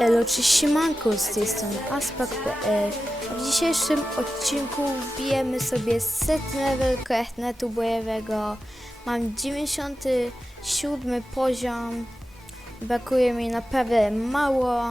Elo, czy siemanko, z tej strony Aspak.pl A w dzisiejszym odcinku wbijemy sobie set level Kechnetu bojowego. Mam 97 poziom. Brakuje mi naprawdę mało.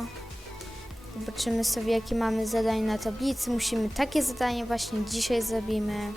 Zobaczymy sobie jakie mamy zadanie na tablicy. Musimy takie zadanie właśnie dzisiaj zrobimy.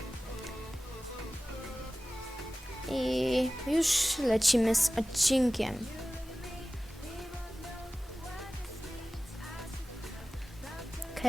I już lecimy z odcinkiem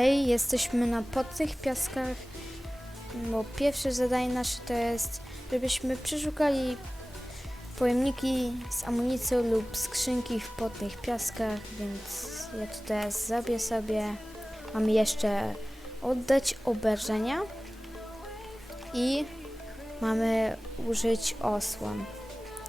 jesteśmy na podnych piaskach, bo pierwsze zadanie nasze to jest, żebyśmy przeszukali pojemniki z amunicją lub skrzynki w podnych piaskach, więc ja to teraz zrobię sobie. Mamy jeszcze oddać obrażenia i mamy użyć osłon,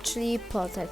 czyli potek.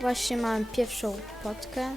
Właśnie mamy pierwszą potkę.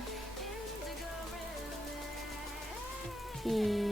I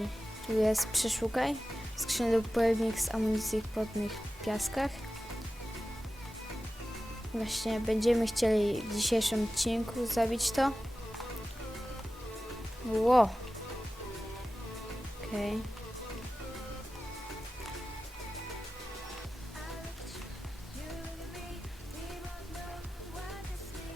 tu jest przeszukaj. Skrzynia lub pojemnik z amunicji w podnych piaskach. Właśnie będziemy chcieli w dzisiejszym odcinku zrobić to. Ło. Okej.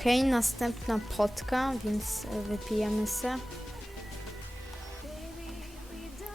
Okej, następna potka, więc e, wypijemy se.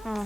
O.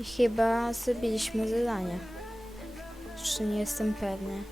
I chyba zrobiliśmy zadanie. Jeszcze nie jestem pewny.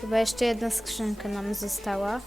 Chyba jeszcze jedna skrzynka nam została.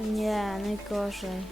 Nie, najgorzej.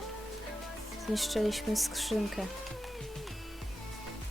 Zniszczyliśmy skrzynkę.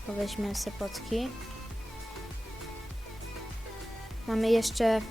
Weźmiemy se potki. Mamy jeszcze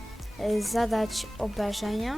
y, zadać obrażenia,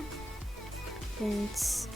więc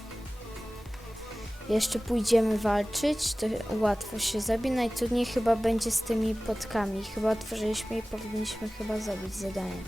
jeszcze pójdziemy walczyć. To łatwo się zrobi. Najtrudniej chyba będzie z tymi potkami. Chyba otworzyliśmy i powinniśmy chyba zrobić zadanie.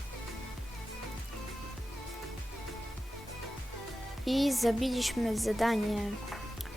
I zabiliśmy zadanie.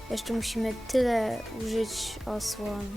Jeszcze musimy tyle użyć osłon.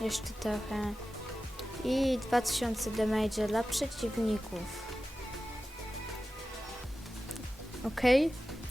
Jeszcze trochę i 2000 damage dla przeciwników. Ok,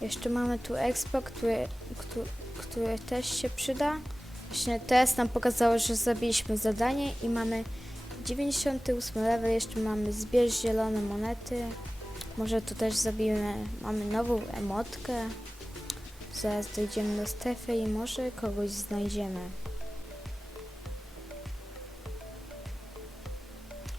jeszcze mamy tu expo, który, który, który też się przyda. Właśnie teraz nam pokazało, że zabiliśmy zadanie i mamy 98 level, jeszcze mamy zbierz zielone monety. Może tu też zabijemy, mamy nową emotkę. Zaraz dojdziemy do strefy i może kogoś znajdziemy.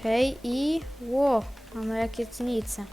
Okej, i ło, mamy rakietnicę.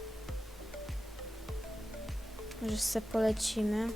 Może se polecimy.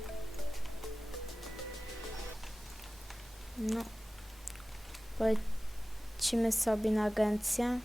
No. Polecimy sobie na agencję.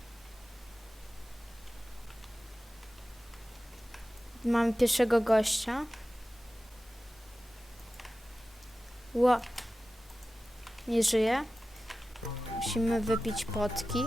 Mamy pierwszego gościa. Ło. Nie żyje. Musimy wypić potki.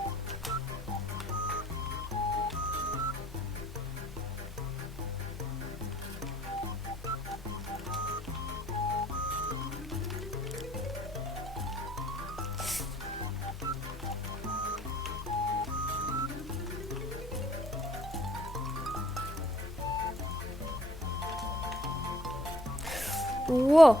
Ło!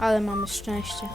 Ale mamy szczęście.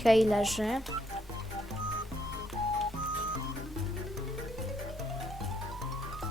Okej, leży.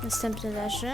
Następny leży.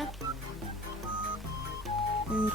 Mm.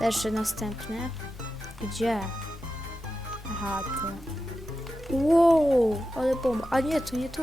Leży następny. Gdzie? Aha, tu. Wow, ale bomba. A nie, to nie tu.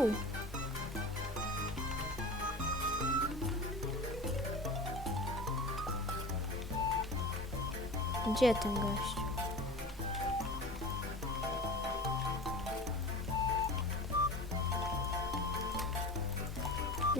Gdzie ten gość?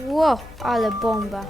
Ło, ale bomba.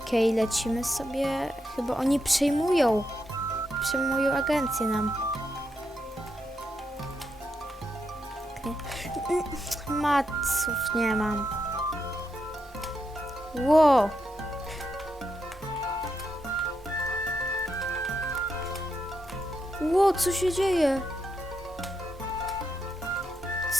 Okej, lecimy sobie. Chyba oni przejmują. przejmują agencję nam. Maców nie mam. Ło! Ło, co się dzieje?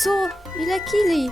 Co? Ile kili?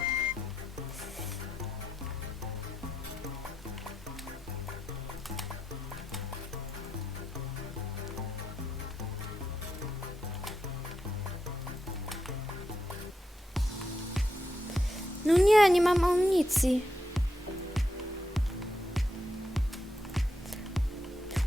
No nie, nie mam amunicji.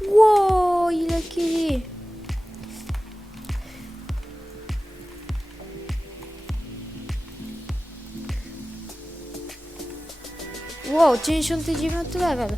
Ło, ile kili? Wow, 99 level.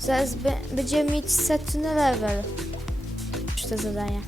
Zaraz będziemy mieć setny level. Już to zadanie.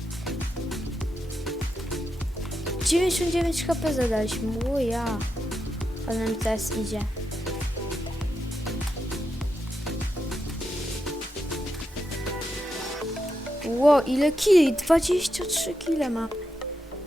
99 HP zadaliśmy. O ja. Ale nam teraz idzie. Ło, ile kili? 23 kile ma.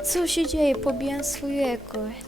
Co się dzieje? Pobijam swój rekord.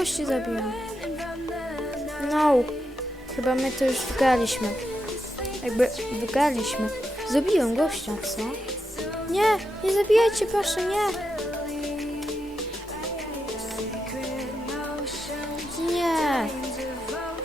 Dwóch gości zabiłem. No. Chyba my to już wygraliśmy. Jakby wygraliśmy. Zabiłem gościa, co? Nie, nie zabijajcie, proszę, nie. Nie.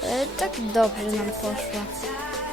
E, tak dobrze nam poszło.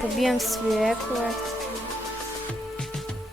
Pobiłem swój rekord.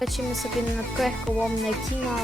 Lecimy sobie na kołomne kino.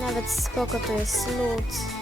Nawet spoko to jest lód.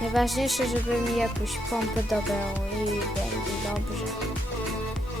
Najważniejsze, żeby mi jakąś pompę dobrał i będzie dobrze.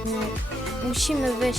No, musimy bić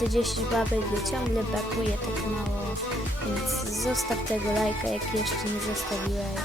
te 10 babek, bo ciągle brakuje tak mało. Więc zostaw tego lajka, jak jeszcze nie zostawiłeś.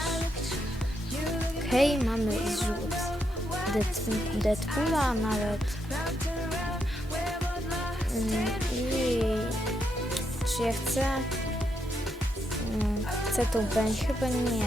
Okej, mamy zrzut. Dead- Deadpoola nawet. Mm, I czy ja chcę? Mm, Chcę tą broń? Chyba nie.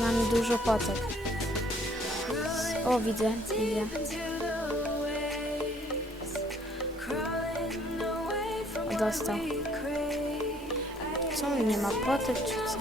Mam dużo potek. O, widzę, widzę. O, dostał. Co on nie ma potek, czy co?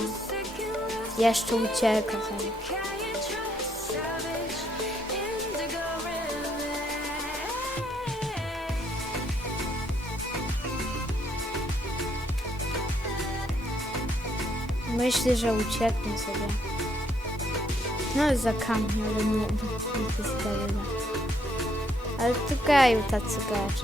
Jeszcze ucieka. sobie. Myślę, że ucieknie sobie. No za kamień, ale nie, nie to zgadza. Ale tu gają tacy means.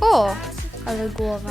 O! Ale głowa.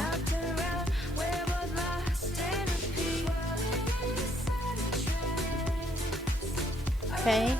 Okej.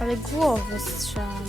Ale głowy strzelam.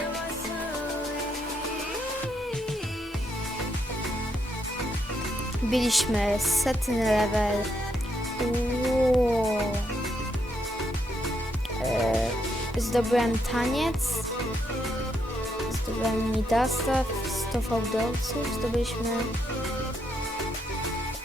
Am I slowly? Biliśmy setny level. E, zdobyłem taniec. Zdobyłem Midasta, 100 fałdolców. Zdobyliśmy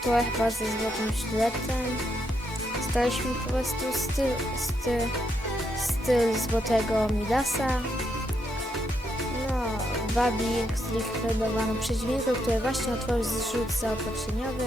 to chyba ze złotym sztyletem. Staliśmy po prostu styl, styl, styl złotego Midasa. No, Babik zlikwidowano przeciwnika, który właśnie otworzył zrzut zaopatrzeniowy.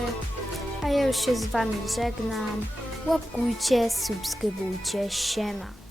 A ja już się z wami żegnam. Łapkujcie, subskrybujcie, siema.